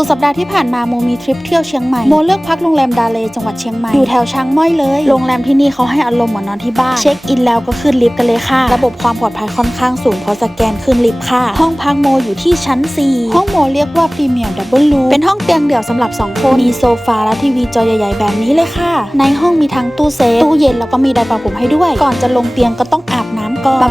สุดสัปดาห์ที่ผ่านมาโมมีทริปเที่ยวเชียงใหม่โมเลือกพักโรงแรมดาเลจังหวัดเชียงใหม่อยู่แถวช้างม้อยเลยโรงแรมที่นี่เขาให้อารมณ์เหมือนนอนที่บ้านเช็คอินแล้วก็ขึ้นลิฟต์กันเลยค่ะ ระบบความปลอดภัยค่อนข้างสูงเพราะสแกนขึ้นลิฟต์ค่ะ ห้องพักโมอยู่ที่ชั้น 4 ห้องโมเรียกว่าพรีเมียร์ดับเบิลรูเป็นห้องเตียงเดี่ยวสำหรับ 2 คนมีโซฟาและทีวีจอใหญ่ๆแบบนี้เลยค่ะ ในห้องมีทั้งตู้เซฟตู้เย็นแล้วก็มีไดร์เป่าผมให้ด้วย ก่อนจะลงเตียงก็ต้องอาบน้ำก่อนมา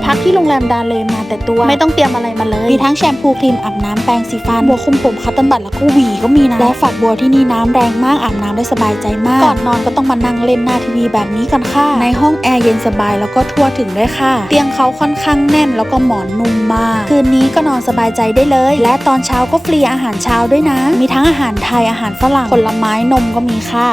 พักที่โรงแรมดาเลมาแต่ตัวไม่ต้องเตรียมอะไรมาเลยมีทั้งแชมพูครีมอาบน้ำแปรงสีฟันบัวคุมผมคัตเติ้ลบัตแล้วก็วีก็มีนะ และฝักบัวที่นี่น้ำแรงมากอาบน้ำได้สบายใจมาก ก่อนนอนก็ต้องมานั่งเล่นหน้าทีวีแบบนี้กันค่ะ ในห้องแอร์เย็นสบายแล้วก็ทั่วถึงด้วยค่ะ เตียงเขาค่อนข้างแน่นแล้วก็หมอนนุ่มมาก คืนนี้ก็นอนสบายใจได้เลย และตอนเช้าก็ฟรีอาหารเช้าด้วยนะ มีทั้งอาหารไทยอาหารฝรั่งผลไม้นมก็มีค่ะ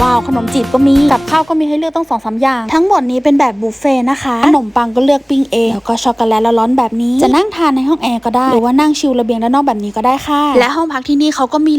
ว้าวขนมจีบก็มี กับข้าวก็มีให้เลือกต้องสองสามอย่าง ทั้งหมดนี้เป็นแบบบุฟเฟ่ต์นะคะขนมปังก็เลือกปิ้งเองแล้วก็ช็อกโกแลตแล้วร้อนแบบนี้ จะนั่งทานในห้องแอร์ก็ได้ หรือว่านั่งชิลระเบียงด้านนอกแบบนี้ก็ได้ค่ะ และห้องพักที่นี่เขาก็มี